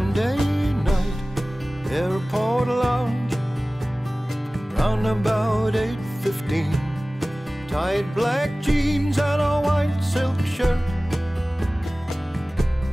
Sunday night, airport lounge, round about 8.15. Tight black jeans and a white silk shirt,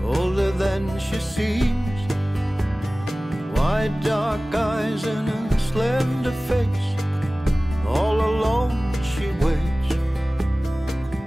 older than she seems. Wide dark eyes and a slender face, all alone she waits.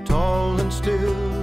Tall and still,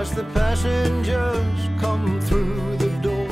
As the passengers come through the door,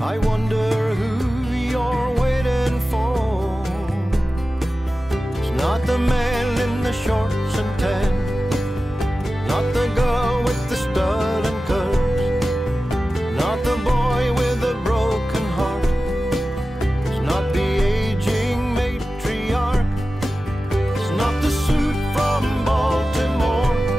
I wonder who you're waiting for. It's not the man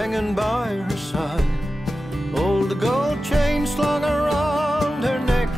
Hanging by her side. Old gold chain slung around her neck.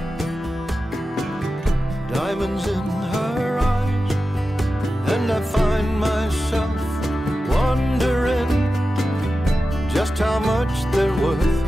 Diamonds in her eyes. And I find myself wondering Just how much they're worth.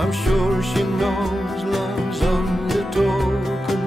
I'm sure she knows love's undertoken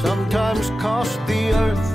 sometimes cost the earth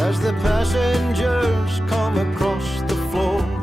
as the passengers come across the floor.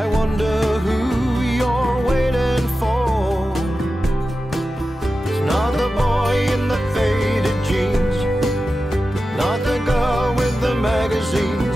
I wonder who you're waiting for. It's not the boy in the faded jeans, not the girl with the magazines,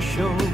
he never shows.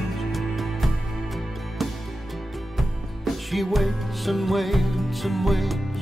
She waits and waits and waits,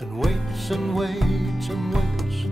and waits and waits and waits.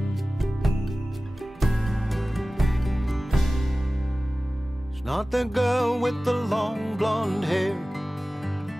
It's not the girl with the long blonde hair,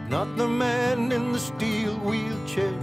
not the man in the steel wheelchair.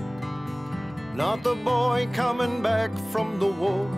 Not the boy coming back from the war.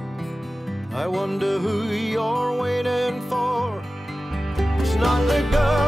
I wonder who you're waiting not the girl